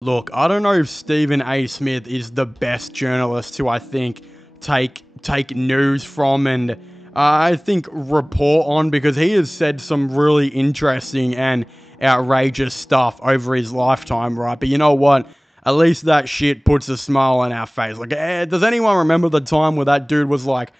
Look, I don't know if Stephen A. Smith is the best journalist to I think take take news from and uh, I think report on because he has said some really interesting and outrageous stuff over his lifetime, right? But you know what? At least that shit puts a smile on our face. Like, eh, does anyone remember the time where that dude was like,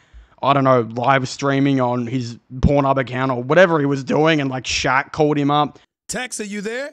I don't know, live streaming on his Pornhub account or whatever he was doing, and like Shaq called him up? Tex, are you there?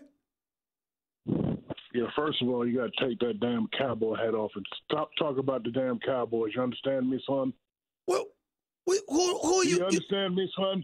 Yeah, first of all, you got to take that damn cowboy hat off and stop talking about the damn Cowboys. You understand me, son? Well, who, who are you? you understand me, son?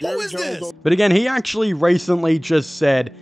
Who Jerry is Jones this? don't- But again, he actually recently just said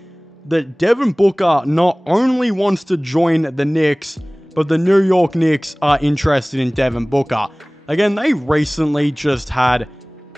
that Devin Booker not only wants to join the Knicks, but the New York Knicks are interested in Devin Booker. Again, they recently just had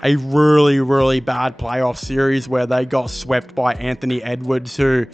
a really, really bad playoff series where they got swept by Anthony Edwards, who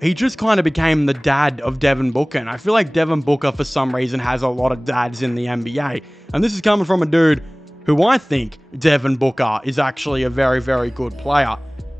he just kind of became the dad of Devin Booker. And I feel like Devin Booker, for some reason, has a lot of dads in the NBA. And this is coming from a dude who I think Devin Booker is actually a very, very good player.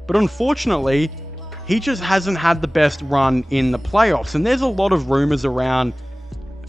But unfortunately, he just hasn't had the best run in the playoffs. And there's a lot of rumors around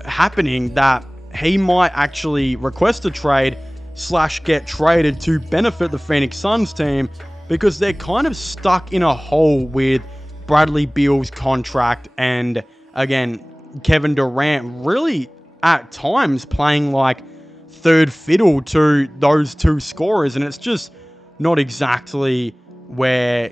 happening that he might actually request a trade slash get traded to benefit the Phoenix Suns team because they're kind of stuck in a hole with Bradley Beal's contract and again Kevin Durant really at times playing like third fiddle to those two scorers and it's just not exactly where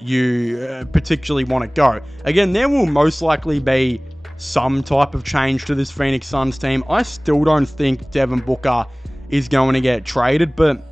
you uh, particularly want to go. Again, there will most likely be some type of change to this Phoenix Suns team. I still don't think Devin Booker is going to get traded, but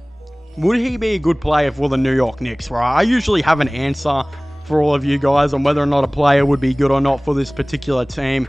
would he be a good player for the New York Knicks, right? I usually have an answer for all of you guys on whether or not a player would be good or not for this particular team.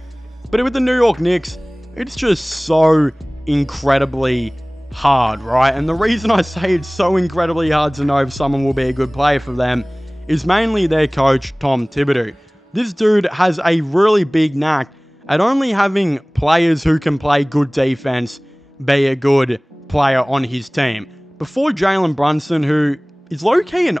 But with the New York Knicks, it's just so incredibly hard, right? And the reason I say it's so incredibly hard to know if someone will be a good player for them is mainly their coach, Tom Thibodeau. This dude has a really big knack at only having players who can play good defense be a good player on his team. Before Jalen Brunson, who is low key an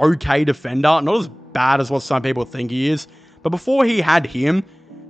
okay defender, not as bad as what some people think he is, but before he had him,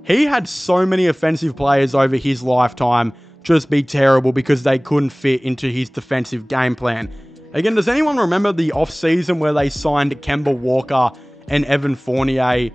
he had so many offensive players over his lifetime just be terrible because they couldn't fit into his defensive game plan. Again, does anyone remember the offseason where they signed Kemba Walker and Evan Fournier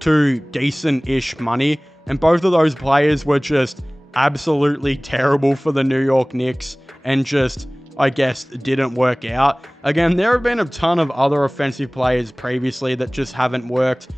to decent ish money? And both of those players were just absolutely terrible for the New York Knicks and just, I guess, didn't work out. Again, there have been a ton of other offensive players previously that just haven't worked.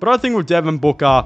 But I think with Devin Booker,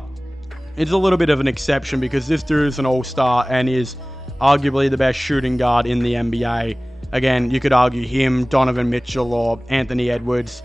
it's a little bit of an exception because this dude is an all star and is arguably the best shooting guard in the NBA. Again, you could argue him, Donovan Mitchell, or Anthony Edwards.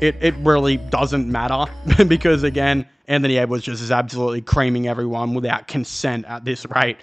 It, it really doesn't matter because, again, Anthony Edwards just is absolutely creaming everyone without consent at this rate.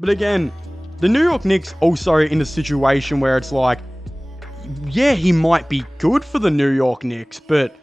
But again, the New York Knicks also in a situation where it's like, yeah, he might be good for the New York Knicks, but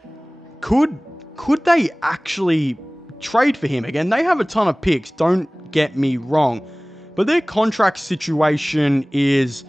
could could they actually trade for him again? They have a ton of picks, don't get me wrong, but their contract situation is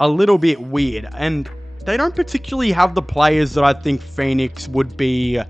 a little bit weird and they don't particularly have the players that I think Phoenix would be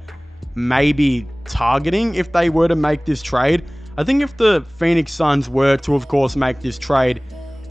maybe targeting if they were to make this trade. I think if the Phoenix Suns were to, of course, make this trade,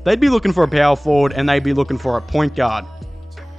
they'd be looking for a power forward and they'd be looking for a point guard.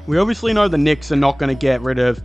We obviously know the Knicks are not going to get rid of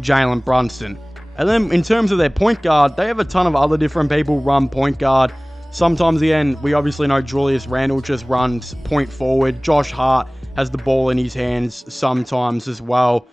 Jalen Brunson. And then in terms of their point guard, they have a ton of other different people run point guard. Sometimes, again, we obviously know Julius Randle just runs point forward. Josh Hart has the ball in his hands sometimes as well.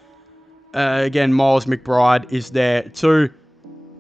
Uh, again, Miles McBride is there too.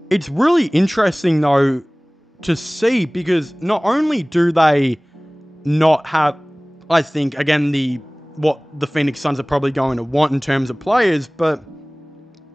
It's really interesting though to see because not only do they not have, I think, again, the what the Phoenix Suns are probably going to want in terms of players, but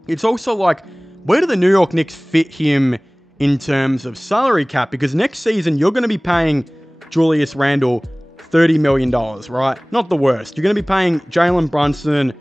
it's also like, where do the New York Knicks fit him in terms of salary cap? Because next season, you're going to be paying Julius Randle $30 million, right? Not the worst. You're going to be paying Jalen Brunson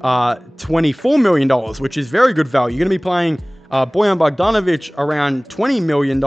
uh, $24 million, which is very good value. You're going to be paying uh, Bojan Bogdanovich around $20 million.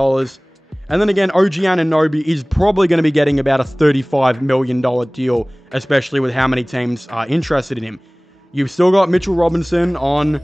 And then again, OG Anunoby is probably going to be getting about a $35 million deal, especially with how many teams are interested in him. You've still got Mitchell Robinson on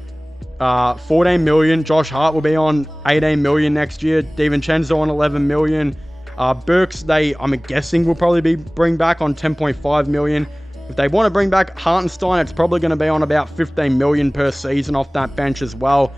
uh, 14 million. Josh Hart will be on 18 million next year. DiVincenzo on 11 million. Uh, Burks, they I'm guessing will probably be bring back on 10.5 million. If they want to bring back Hartenstein, it's probably going to be on about 15 million per season off that bench as well.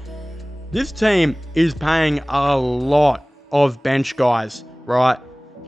This team is paying a lot of bench guys, right?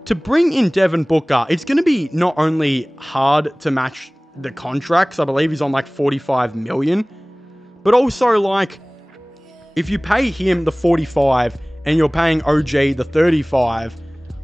To bring in Devin Booker, it's going to be not only hard to match the contracts, I believe he's on like 45 million, but also like if you pay him the 45 and you're paying OG the 35,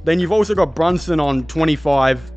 then you've also got Brunson on 25,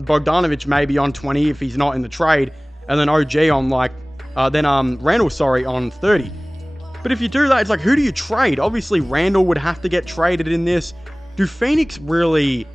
Bogdanovich maybe on 20 if he's not in the trade, and then OG on like, uh, then um Randle sorry, on 30. But if you do that, it's like, who do you trade? Obviously, Randle would have to get traded in this. Do Phoenix really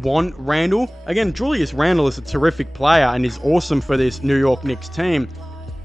want Randle? Again, Julius Randle is a terrific player and is awesome for this New York Knicks team.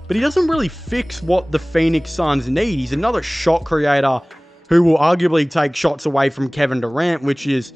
But he doesn't really fix what the Phoenix Suns need. He's another shot creator who will arguably take shots away from Kevin Durant, which is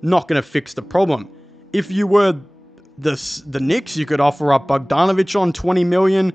not going to fix the problem. If you were the, the Knicks, you could offer up Bogdanovich on 20 million,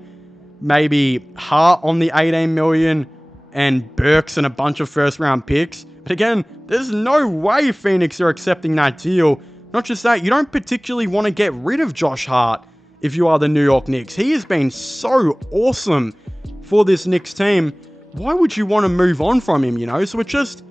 maybe Hart on the 18 million, and Burks and a bunch of first round picks. But again, there's no way Phoenix are accepting that deal. Not just that, you don't particularly want to get rid of Josh Hart if you are the New York Knicks. He has been so awesome for this Knicks team. Why would you want to move on from him, you know? So it just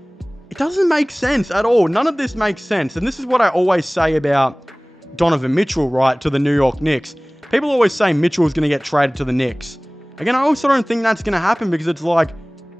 it doesn't make sense at all. None of this makes sense. And this is what I always say about Donovan Mitchell, right, to the New York Knicks. People always say Mitchell is going to get traded to the Knicks. Again, I also don't think that's going to happen because it's like,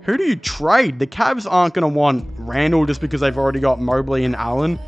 who do you trade? The Cavs aren't going to want Randle just because they've already got Mobley and Allen.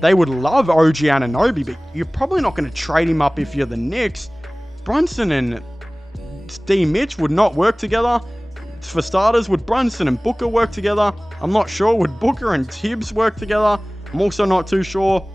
They would love OG Anunoby, but you're probably not going to trade him up if you're the Knicks. Brunson and Spida Mitch would not work together. For starters, would Brunson and Booker work together? I'm not sure. Would Booker and Thibs work together? I'm also not too sure.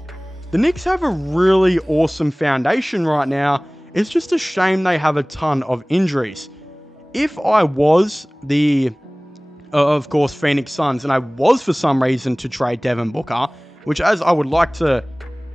The Knicks have a really awesome foundation right now. It's just a shame they have a ton of injuries. If I was the, Uh, of course, Phoenix Suns, and I was for some reason to trade Devin Booker, which, as I would like to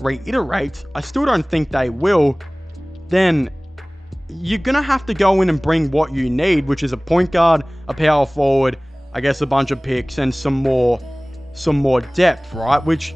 reiterate, I still don't think they will, then you're going to have to go in and bring what you need, which is a point guard, a power forward, I guess a bunch of picks and some more some more depth, right? Which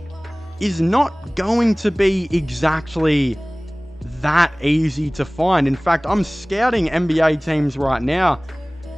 is not going to be exactly that easy to find. In fact, I'm scouting NBA teams right now,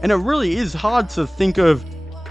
and it really is hard to think of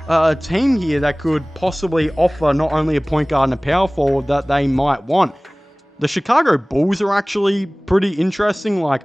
a team here that could possibly offer not only a point guard and a power forward that they might want. The Chicago Bulls are actually pretty interesting. Like,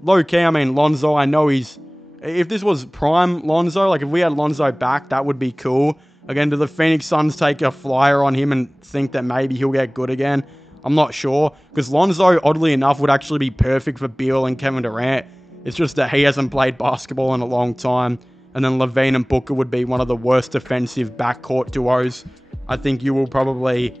low key, I mean, Lonzo, I know he's. If this was prime Lonzo, like if we had Lonzo back, that would be cool. Again, do the Phoenix Suns take a flyer on him and think that maybe he'll get good again? I'm not sure. Because Lonzo, oddly enough, would actually be perfect for Beal and Kevin Durant. It's just that he hasn't played basketball in a long time. And then LaVine and Booker would be one of the worst defensive backcourt duos I think you will probably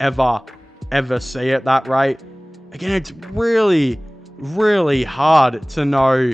ever, ever see at that rate. Again, it's really, really hard to know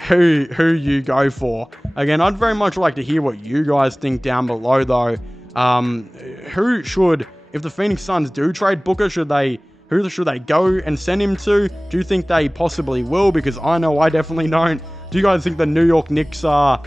who who you go for. Again, I'd very much like to hear what you guys think down below, though. Um, who should, if the Phoenix Suns do trade Booker, should they who should they go and send him to? Do you think they possibly will? Because I know I definitely don't. Do you guys think the New York Knicks are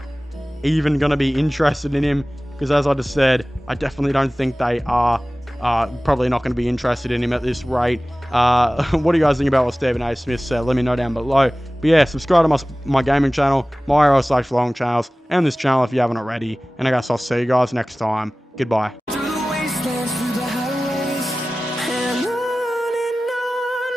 even going to be interested in him? Because as I just said, I definitely don't think they are. Uh, probably not going to be interested in him at this rate. Uh, what do you guys think about what Stephen A. Smith said? Let me know down below. But yeah, subscribe to my, my gaming channel, my slash long channels, and this channel if you haven't already. And I guess I'll see you guys next time. Goodbye.